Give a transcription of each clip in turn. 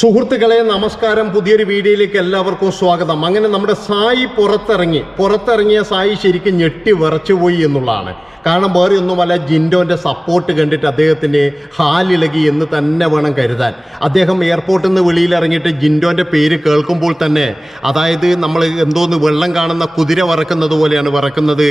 സുഹൃത്തുക്കളെ നമസ്കാരം. പുതിയൊരു വീഡിയോയിലേക്ക് എല്ലാവർക്കും സ്വാഗതം. അങ്ങനെ നമ്മുടെ സായി പുറത്തിറങ്ങി. പുറത്തിറങ്ങിയ സായി ശരിക്കും ഞെട്ടി വിറച്ചുപോയി എന്നുള്ളതാണ്. കാരണം വേറെ ഒന്നുമല്ല ജിൻഡോന്റെ സപ്പോർട്ട് കണ്ടിട്ട് അദ്ദേഹത്തിന് ഹാലിളകി എന്ന് തന്നെ വേണം കരുതാൻ. അദ്ദേഹം എയർപോർട്ടിൽ നിന്ന് വെളിയിലിറങ്ങിയിട്ട് ജിൻഡോന്റെ പേര് കേൾക്കുമ്പോൾ തന്നെ അതായത് നമ്മൾ എന്തോന്ന് വെള്ളം കാണുന്ന കുതിര വറക്കുന്നത് പോലെയാണ് വറക്കുന്നത്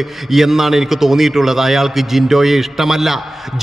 എന്നാണ് എനിക്ക് തോന്നിയിട്ടുള്ളത്. അയാൾക്ക് ജിൻഡോയെ ഇഷ്ടമല്ല.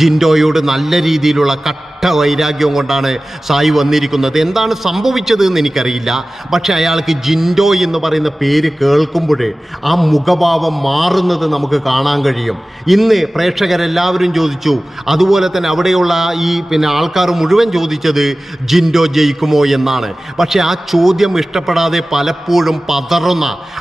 ജിൻഡോയോട് നല്ല രീതിയിലുള്ള കട്ട വൈരാഗ്യവും കൊണ്ടാണ് സായി വന്നിരിക്കുന്നത്. എന്താണ് സംഭവിച്ചത് എന്ന് എനിക്കറിയില്ല. പക്ഷേ അയാൾക്ക് ജിൻഡോ എന്ന് പറയുന്ന പേര് കേൾക്കുമ്പോൾ ആ മുഖഭാവം മാറുന്നത് നമുക്ക് കാണാൻ കഴിയും. ഇന്ന് പ്രേക്ഷകരെല്ലാവരും ചോദിച്ചു അതുപോലെ തന്നെ അവിടെയുള്ള ഈ പിന്നെ ആൾക്കാർ മുഴുവൻ ചോദിച്ചത് ജിൻഡോ ജയിക്കുമോ എന്നാണ്. പക്ഷേ ആ ചോദ്യം ഇഷ്ടപ്പെടാതെ പലപ്പോഴും പതറുന്ന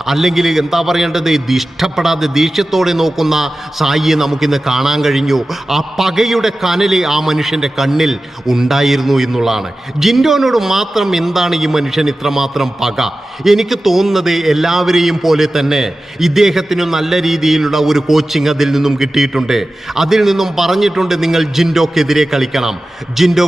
അല്ലെങ്കിൽ എന്താ പറയേണ്ടത് ഇത് ഇഷ്ടപ്പെടാതെ ദേഷ്യത്തോടെ നോക്കുന്ന സായിയെ നമുക്കിന്ന് കാണാൻ കഴിഞ്ഞു. ആ പകയുടെ കനൽ ആ മനുഷ്യന്റെ കണ്ണിൽ ഉണ്ടായിരുന്നു എന്നുള്ളതാണ്. ജിൻഡോനോട് മാത്രം എന്താണ് ഈ മനുഷ്യൻ ഇത്രമാത്രം പക? എനിക്ക് തോന്നുന്നത് എല്ലാവരെയും പോലെ തന്നെ ഇദ്ദേഹത്തിന് നല്ല രീതിയിലുള്ള ഒരു കോച്ചിങ് അതിൽ നിന്നും കിട്ടിയിട്ടുണ്ട്. അതിൽ നിന്നും പറഞ്ഞിട്ടുണ്ട് നിങ്ങൾ ജിൻഡോക്കെതിരെ കളിക്കണം. ജിൻഡോ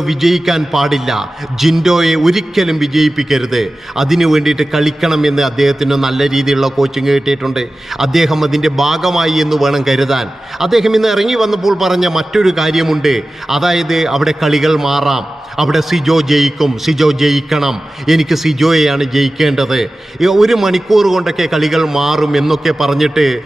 വിജയിക്കാൻ പാടില്ല. ജിൻഡോയെ ഒരിക്കലും വിജയിപ്പിക്കരുത്. അതിനു വേണ്ടിയിട്ട് കളിക്കണം എന്ന് അദ്ദേഹത്തിന് നല്ല രീതിയിലുള്ള കോച്ചിങ് കിട്ടിയിട്ടുണ്ട്. അദ്ദേഹം അതിന്റെ ഭാഗമായി എന്ന് വേണം കരുതാൻ. അദ്ദേഹം ഇന്ന് ഇറങ്ങി വന്നപ്പോൾ പറഞ്ഞ മറ്റൊരു കാര്യമുണ്ട്. അതായത് അവിടെ കളികൾ മാറാം. അവിടെ സിജോ ജയിക്കും. സിജോ ജയിക്കണം. എനിക്ക് സിജോയെയാണ് ജയിക്കേണ്ടത്. ഒരു മണിക്കൂർ കൊണ്ടൊക്കെ കളികൾ മാറും എന്നൊക്കെ പറഞ്ഞിട്ട്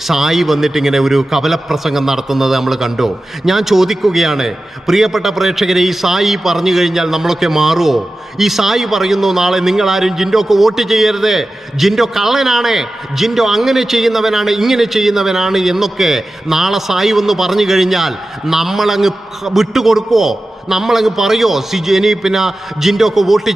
സായി വന്നിട്ട് ഇങ്ങനെ ഒരു കപലപ്രസംഗം നടത്തുന്നത് നമ്മൾ കണ്ടു. ഞാൻ ചോദിക്കുകയാണ് പ്രിയപ്പെട്ട പ്രേക്ഷകരെ ഈ സായി പറഞ്ഞു കഴിഞ്ഞാൽ നമ്മളൊക്കെ മാറുമോ ഈ സായി പറയുന്നു നാളെ നിങ്ങളാരും ജിൻഡോക്ക് വോട്ട് ചെയ്യരുത്. ജിൻഡോ കള്ളനാണ്. ജിൻഡോ അങ്ങനെ ചെയ്യുന്നവനാണ് ഇങ്ങനെ ചെയ്യുന്നവനാണ് എന്നൊക്കെ നാളെ സായി വന്ന് പറഞ്ഞു കഴിഞ്ഞാൽ നമ്മളങ്ങ് വിട്ടുകൊടുക്കുമോ നമ്മളങ്ങ് പറയോ സിജോ ഇനി പിന്നെ ജിൻഡോക്ക് വോട്ട്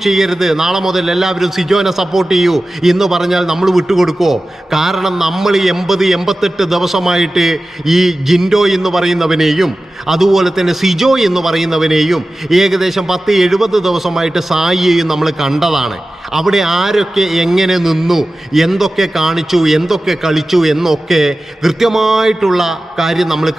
ചെയ്യരുത്. നാളെ മുതൽ എല്ലാവരും സിജോനെ സപ്പോർട്ട് ചെയ്യൂ എന്ന് പറഞ്ഞാൽ നമ്മൾ വിട്ടുകൊടുക്കുമോ കാരണം നമ്മൾ എൺപത് എൺപത്തെട്ട് ദിവസമായിട്ട് ഈ ജിൻഡോ എന്ന് പറയുന്നവനെയും അതുപോലെ തന്നെ സിജോ എന്ന് പറയുന്നവനെയും ഏകദേശം പത്ത് എഴുപത് ദിവസമായിട്ട് സായിയെയും നമ്മൾ കണ്ടതാണ്. അവിടെ ആരൊക്കെ എങ്ങനെ നിന്നു എന്തൊക്കെ കാണിച്ചു എന്തൊക്കെ കളിച്ചു എന്നൊക്കെ കൃത്യമായിട്ടുള്ള കാര്യം നമ്മൾ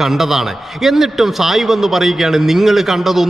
കണ്ടതാണ്. എന്നിട്ടും സായി വന്ന് പറയുകയാണ് നിങ്ങൾ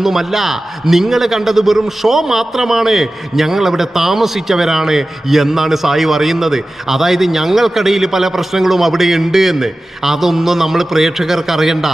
കണ്ടതൊന്നുമല്ല നിങ്ങൾ കണ്ടത് വെറും ഷോ മാത്രമാണ്. ഞങ്ങളവിടെ താമസിച്ചവരാണ് എന്നാണ് സായി പറയുന്നത്. അതായത് ഞങ്ങൾക്കിടയിൽ പല പ്രശ്നങ്ങളും അവിടെ ഉണ്ട് എന്ന്. അതൊന്നും നമ്മൾ പ്രേക്ഷകർക്ക് അറിയണ്ട.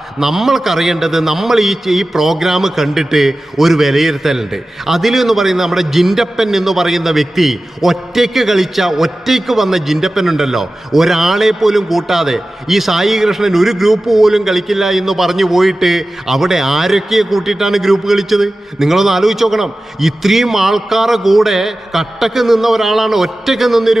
നമ്മൾക്കറിയേണ്ടത് നമ്മൾ ഈ ഈ പ്രോഗ്രാം കണ്ടിട്ട് ഒരു വിലയിരുത്തലുണ്ട്. അതിലെന്ന് പറയുന്ന നമ്മുടെ ജിൻഡപ്പൻ എന്ന് പറയുന്ന വ്യക്തി ഒറ്റയ്ക്ക് കളിച്ച ഒറ്റയ്ക്ക് വന്ന ജിൻഡപ്പൻ ഉണ്ടല്ലോ. ഒരാളെ പോലും കൂട്ടാതെ. ഈ സായി കൃഷ്ണൻ ഒരു ഗ്രൂപ്പ് പോലും കളിക്കില്ല എന്ന് പറഞ്ഞു പോയിട്ട് അവിടെ ആരൊക്കെ കൂട്ടിയിട്ടാണ് ഗ്രൂപ്പ് കളിച്ചത്? നിങ്ങളൊന്ന് ആലോചിച്ച് നോക്കണം. ഇത്രയും ആൾക്കാരുടെ കൂടെ കട്ടക്ക് നിന്ന ഒരാളാണ് ഒറ്റയ്ക്ക് നിന്നൊരു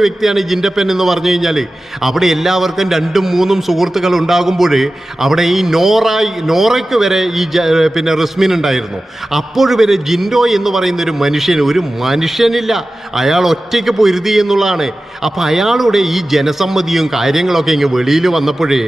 വ്യക്തിയാണ് ഈ ജിൻഡപ്പൻ എന്ന് പറഞ്ഞു കഴിഞ്ഞാൽ അവിടെ എല്ലാവർക്കും രണ്ടും മൂന്നും സുഹൃത്തുക്കൾ ഉണ്ടാകുമ്പോൾ അവിടെ ഈ നോറായി നോറയ്ക്ക് വരെ ഈ പിന്നെ റിസ്മിൻ ഉണ്ടായിരുന്നു. അപ്പോഴും വരെ ജിൻഡോ എന്ന് പറയുന്ന ഒരു മനുഷ്യൻ ഒരു മനുഷ്യനില്ല. അയാൾ ഒറ്റയ്ക്ക് പൊരുതി എന്നുള്ളതാണ്. അപ്പോൾ അയാളുടെ ഈ ജനസമ്മതിയും കാര്യങ്ങളൊക്കെ ഇങ്ങ് വെളിയിൽ വന്നപ്പോഴേ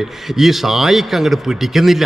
ഈ സായിക്ക് അങ്ങോട്ട് പിടിക്കുന്നില്ല.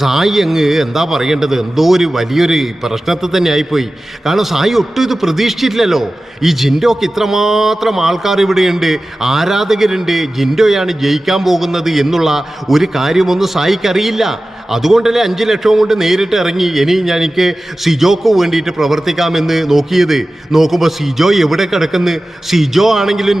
സായി അങ്ങ് എന്താ പറയേണ്ടത്? എന്തോ ഒരു വലിയൊരു പ്രശ്നത്തിൽ തന്നെ ആയിപ്പോയി. കാരണം സായി ഒട്ടും ഇത് പ്രതീക്ഷിച്ചിട്ടില്ലല്ലോ. ഈ ജിൻഡോക്ക് ഇത്രമാത്രം ആൾക്കാർ ഇവിടെയുണ്ട് ആരാധകരുണ്ട് ജിൻഡോയാണ് ജയിക്കാൻ പോകുന്നത് എന്നുള്ള ഒരു കാര്യമൊന്നും സായിക്കറിയില്ല. അതുകൊണ്ടല്ലേ അഞ്ച് ലക്ഷം കൊണ്ട് നേരിട്ട് ഇറങ്ങി. ഇനി ഞാൻ എനിക്ക് സിജോക്ക് വേണ്ടിയിട്ട് പ്രവർത്തിക്കാമെന്ന് നോക്കിയത്. നോക്കുമ്പോൾ സിജോ എവിടെ കിടക്കുന്നു? സിജോ ആണെങ്കിലും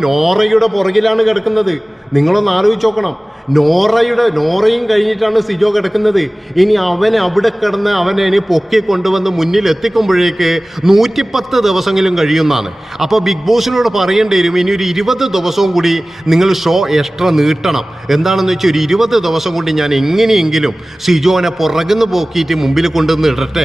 നോറയുടെ പുറകിലാണ് കിടക്കുന്നത്. നിങ്ങളൊന്ന് ആലോചിച്ച് നോക്കണം. നോറയുടെ നോറയും കഴിഞ്ഞിട്ടാണ് സിജോ കിടക്കുന്നത്. ഇനി അവനെ അവിടെ കിടന്ന് അവനെ ഇനി പൊക്കി കൊണ്ടുവന്ന് മുന്നിൽ എത്തിക്കുമ്പോഴേക്ക് നൂറ്റിപ്പത്ത് ദിവസമെങ്കിലും കഴിയുന്നതാണ് അപ്പോൾ ബിഗ് ബോസിനോട് പറയേണ്ടി വരും ഇനി ഒരു ഇരുപത് ദിവസവും കൂടി നിങ്ങൾ ഷോ എക്സ്ട്രാ നീട്ടണം. എന്താണെന്ന് വെച്ചാൽ ഒരു ഇരുപത് ദിവസം കൊണ്ട് ഞാൻ എങ്ങനെയെങ്കിലും സിജോനെ പുറകുന്ന് പോക്കിയിട്ട് മുമ്പിൽ കൊണ്ടുവന്ന് ഇടട്ടെ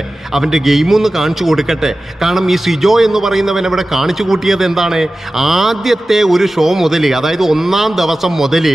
അവന്റെ ഗെയിമൊന്ന് കാണിച്ചു കൊടുക്കട്ടെ. കാരണം ഈ സിജോ എന്ന് പറയുന്നവൻ അവിടെ കാണിച്ചു കൂട്ടിയത് എന്താണ്? ആദ്യത്തെ ഒരു ഷോ മുതൽ അതായത് ഒന്നാം ദിവസം മുതൽ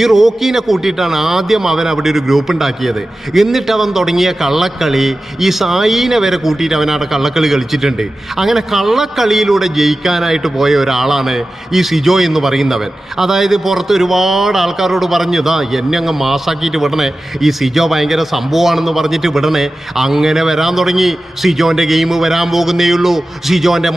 ഈ റോക്കീനെ കൂട്ടിയിട്ടാണ് ആദ്യം അവൻ അവിടെ ഒരു ഗ്രൂപ്പ് ഉണ്ടാക്കിയത്. എന്നിട്ട് അവൻ തുടങ്ങിയ കള്ളക്കളി ഈ സായിനെ വരെ കൂട്ടിയിട്ട് അവൻ അവിടെ കള്ളക്കളി കളിച്ചിട്ടുണ്ട്. അങ്ങനെ കള്ളക്കളിയിലൂടെ ജയിക്കാനായിട്ട് പോയ ഒരാളാണ് ഈ സിജോ എന്ന് പറയുന്നവൻ. അതായത് പുറത്ത് ഒരുപാട് ആൾക്കാരോട് പറഞ്ഞു ഇതാ എന്നെ അങ്ങ് മാസാക്കിയിട്ട് വിടണേ. ഈ സിജോ ഭയങ്കര സംഭവമാണെന്ന് പറഞ്ഞിട്ട് വിടണേ. അങ്ങനെ വരാൻ തുടങ്ങി. സിജോന്റെ ഗെയിം വരാൻ പോകുന്നേ ഉള്ളൂ. സിജോന്റെ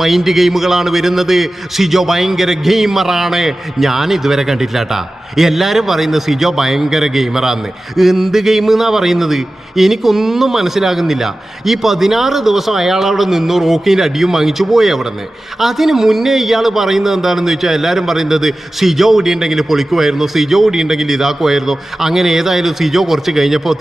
മൈൻഡ് ഗെയിമുകളാണ് വരുന്നത്. സിജോ ഭയങ്കര ഗെയിമറാണ് ഞാൻ ഇതുവരെ കണ്ടിട്ടില്ല കേട്ടാ എല്ലാവരും പറയുന്നത് സിജോ ഭയങ്കര ഗെയിമറാന്ന്. എന്ത് ഗെയിം എന്നാ പറയുന്നത്? എനിക്കൊന്നും മനസ്സിലാകുന്നില്ല. ഈ പതിനാറ് ദിവസം അയാൾ അവിടെ നിന്ന് റോക്കിന്റെ അടിയും വാങ്ങിച്ചു പോയി അവിടെ നിന്ന് അതിന് മുന്നേ ഇയാൾ പറയുന്നത് എന്താണെന്ന് വെച്ചാൽ എല്ലാവരും പറയുന്നത് സിജോ ഓടിയുണ്ടെങ്കിൽ പൊളിക്കുമായിരുന്നു സിജോ ഓടിയുണ്ടെങ്കിൽ ഇതാക്കുമായിരുന്നു. അങ്ങനെ ഏതായാലും സിജോ കുറച്ച് കഴിഞ്ഞപ്പോൾ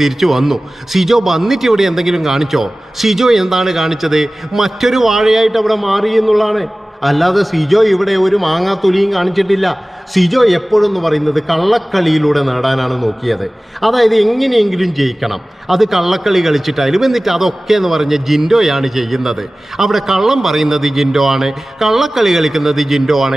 തിരിച്ചു വന്നു. സിജോ വന്നിട്ട് ഇവിടെ എന്തെങ്കിലും കാണിച്ചോ? സിജോ എന്താണ് കാണിച്ചത്? മറ്റൊരു വാഴയായിട്ട് അവിടെ മാറി എന്നുള്ളതാണ്. അല്ലാതെ സിജോ ഇവിടെ ഒരു മാങ്ങാത്തൊലിയും കാണിച്ചിട്ടില്ല. സിജോ എപ്പോഴും എന്ന് പറയുന്നത് കള്ളക്കളിയിലൂടെ നേടാനാണ് നോക്കിയത്. അതായത് എങ്ങനെയെങ്കിലും ജയിക്കണം. അത് കള്ളക്കളി കളിച്ചിട്ടായാലും എന്നിട്ട് അതൊക്കെ എന്ന് പറഞ്ഞ ജിൻഡോയാണ് ചെയ്യുന്നത്. അവിടെ കള്ളം പറയുന്നത് ജിൻഡോ ആണ്. കള്ളക്കളി കളിക്കുന്നത് ജിൻഡോ ആണ്.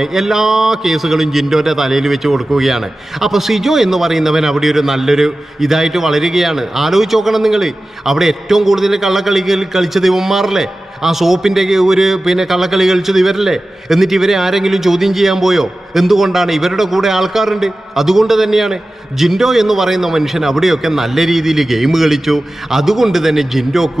എല്ലാ കേസുകളും ജിൻഡോന്റെ തലയിൽ വെച്ച് കൊടുക്കുകയാണ്. അപ്പോൾ സിജോ എന്ന് പറയുന്നവൻ അവിടെ ഒരു നല്ലൊരു ഇതായിട്ട് വളരുകയാണ്. ആലോചിച്ച് നോക്കണം നിങ്ങൾ. അവിടെ ഏറ്റവും കൂടുതൽ കള്ളക്കളി കളി- കളിച്ചത് ഇവന്മാരല്ലേ ആ സോപ്പിന്റെ ഒരു പിന്നെ കള്ളക്കളി കളിച്ചത് ഇവരല്ലേ? എന്നിട്ട് ഇവരെ ആരെങ്കിലും ചോദ്യം ചെയ്യാൻ പോയോ? എന്തുകൊണ്ടാണ് ഇവരുടെ കൂടെ ആൾക്കാരുണ്ട്? അതുകൊണ്ട് തന്നെയാണ്. ജിൻഡോ എന്ന് പറയുന്ന മനുഷ്യൻ അവിടെയൊക്കെ നല്ല രീതിയിൽ ഗെയിം കളിച്ചു. അതുകൊണ്ട് തന്നെ ജിൻഡോക്ക്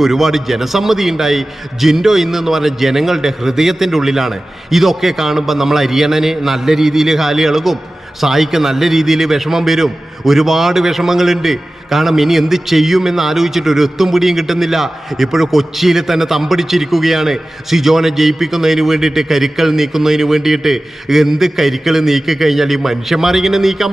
ഒരുപാട് ജനസമ്മതി ഉണ്ടായി. ജിൻഡോ ഇന്നെന്ന് പറഞ്ഞ ജനങ്ങളുടെ ഹൃദയത്തിന്റെ ഉള്ളിലാണ്. ഇതൊക്കെ കാണുമ്പോൾ നമ്മൾ അരിയണനെ നല്ല രീതിയിൽ കാലി ഇളകും. സായിക്ക് നല്ല രീതിയിൽ വിഷമം വരും. ഒരുപാട് വിഷമങ്ങളുണ്ട്. കാരണം ഇനി എന്ത് ചെയ്യുമെന്ന് ആലോചിച്ചിട്ട് ഒരു എത്തും പിടിയും കിട്ടുന്നില്ല. ഇപ്പോഴും കൊച്ചിയിൽ തന്നെ തമ്പടിച്ചിരിക്കുകയാണ്. സിജോനെ ജയിപ്പിക്കുന്നതിന് വേണ്ടിയിട്ട് കരിക്കൾ നീക്കുന്നതിന് വേണ്ടിയിട്ട്. എന്ത് കരിക്കൾ നീക്കി കഴിഞ്ഞാൽ ഈ മനുഷ്യന്മാരിങ്ങനെ നീക്കാൻ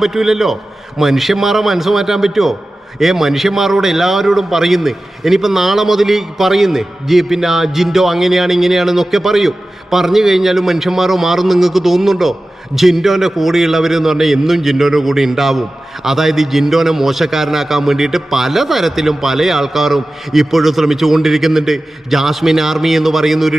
പറ്റൂലല്ലോ? മനുഷ്യന്മാരെ മനസ്സ് മാറ്റാൻ പറ്റുമോ? ഏ മനുഷ്യന്മാരോട് എല്ലാവരോടും പറയുന്നു. ഇനിയിപ്പോൾ നാളെ മുതൽ പറയുന്നു. ജി പിന്നെ ജിൻഡോ അങ്ങനെയാണ് ഇങ്ങനെയാണെന്നൊക്കെ പറയും. പറഞ്ഞു കഴിഞ്ഞാലും മനുഷ്യന്മാരോ മാറും നിങ്ങൾക്ക് തോന്നുന്നുണ്ടോ? ജിൻഡോന്റെ കൂടെയുള്ളവരെന്ന് പറഞ്ഞാൽ എന്നും ജിൻഡോന്റെ കൂടെ ഉണ്ടാവും അതായത് ജിൻഡോനെ മോശക്കാരനാക്കാൻ വേണ്ടിയിട്ട് പലതരത്തിലും പല ആൾക്കാരും ഇപ്പോഴും ശ്രമിച്ചുകൊണ്ടിരിക്കുന്നുണ്ട്. ജാസ്മിൻ ആർമി എന്ന് പറയുന്ന ഒരു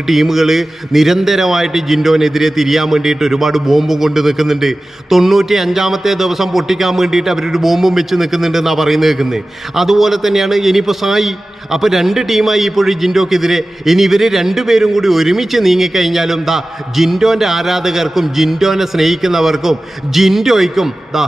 ടീമുകൾ നിരന്തരമായിട്ട് ജിൻഡോനെതിരെ തിരിയാൻ വേണ്ടിയിട്ട് ഒരുപാട് ബോംബും കൊണ്ട് നിൽക്കുന്നുണ്ട്. തൊണ്ണൂറ്റി അഞ്ചാമത്തെ ദിവസം പൊട്ടിക്കാൻ വേണ്ടിയിട്ട് അവരൊരു ബോംബും വെച്ച് നിൽക്കുന്നുണ്ടെന്നാണ് പറയുന്നത് കേൾക്കുന്നത് അതുപോലെ തന്നെയാണ് ഇനിയിപ്പോൾ സായി. അപ്പോൾ രണ്ട് ടീമായി ഇപ്പോഴും ജിൻഡോക്കെതിരെ. ഇനി ഇവർ രണ്ടുപേരും കൂടി ഒരുമിച്ച് നീങ്ങിക്കഴിഞ്ഞാലും ദാ ജിൻഡോന്റെ ആരാധകർക്കും ജിൻഡോനെ സ്നേഹിക്കുന്നവർക്കും ജിൻഡോയ്ക്കും ദാ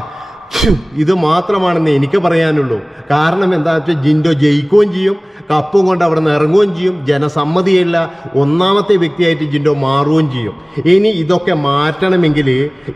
ഇത് മാത്രമാണെന്ന് എനിക്ക് പറയാനുള്ളൂ. കാരണം എന്താണെന്ന് വെച്ചാൽ ജിൻഡോ ജയിക്കുകയും ചെയ്യും കപ്പും കൊണ്ട് അവിടെ നിന്ന് ഇറങ്ങുകയും ചെയ്യും ജനസമ്മതിയില്ല ഒന്നാമത്തെ വ്യക്തിയായിട്ട് ജിൻഡോ മാറുകയും ചെയ്യും. ഇനി ഇതൊക്കെ മാറ്റണമെങ്കിൽ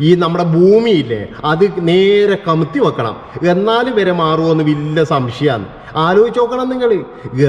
ഈ നമ്മുടെ ഭൂമിയില്ലേ അത് നേരെ കമത്തി വെക്കണം. എന്നാലും വരെ മാറുമെന്ന് വലിയ സംശയമാണ് ആലോചിച്ച് നോക്കണം നിങ്ങൾ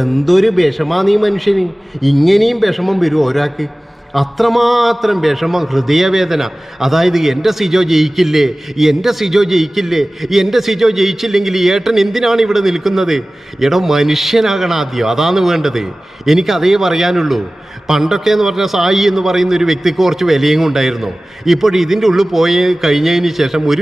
എന്തൊരു വിഷമാണ് ഈ മനുഷ്യന്. ഇങ്ങനെയും വിഷമം വരും ഒരാൾക്ക്. അത്രമാത്രം വിഷമം ഹൃദയവേദന. അതായത് എന്റെ സിജോ ജയിക്കില്ലേ? എന്റെ സിജോ ജയിക്കില്ലേ? എന്റെ സിജോ ജയിച്ചില്ലെങ്കിൽ ഏട്ടൻ എന്തിനാണ് ഇവിടെ നിൽക്കുന്നത്? എടോ മനുഷ്യനാകണം ആദ്യം. അതാണ് വേണ്ടത്. എനിക്ക് അതേ പറയാനുള്ളൂ. പണ്ടൊക്കെ എന്ന് പറഞ്ഞാൽ സായി എന്ന് പറയുന്ന ഒരു വ്യക്തിക്ക് കുറച്ച് വിലയും ഉണ്ടായിരുന്നു. ഇപ്പോൾ ഇതിന്റെ ഉള്ളിൽ പോയി കഴിഞ്ഞതിന് ശേഷം ഒരു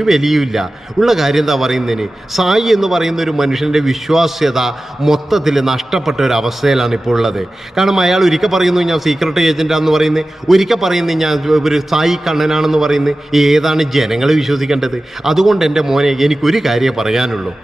വിലയുമില്ല ഉള്ള കാര്യം എന്താ പറയുന്നതിന്? സായി എന്ന് പറയുന്ന ഒരു മനുഷ്യന്റെ വിശ്വാസ്യത മൊത്തത്തിൽ നഷ്ടപ്പെട്ട ഒരു അവസ്ഥയിലാണ് ഇപ്പോൾ ഉള്ളത്. കാരണം അയാൾ ഒരിക്കൽ പറയുന്നു ഞാൻ സീക്രട്ട് ഏജന്റാന്ന് പറയുന്നത്. ഒരിക്കൽ പറയുന്നത് ഞാൻ ഒരു സായി കണ്ണനാണെന്ന് പറയുന്നത് ഏതാണ് ജനങ്ങളെ വിശ്വസിക്കേണ്ടത്? അതുകൊണ്ട് എന്റെ മോനെ എനിക്കൊരു കാര്യമേ പറയാനുള്ളൂ.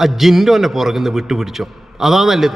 ആ ജിൻഡോന്റെ പുറകുന്ന് വിട്ടുപിടിച്ചോ. അതാ നല്ലത്.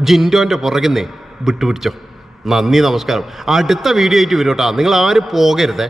ജിൻഡോന്റെ പുറകുന്നേ വിട്ടുപിടിച്ചോ. നന്ദി നമസ്കാരം. അടുത്ത വീഡിയോ ആയിട്ട് വരും കേട്ടോ നിങ്ങൾ ആരും പോകരുതേ.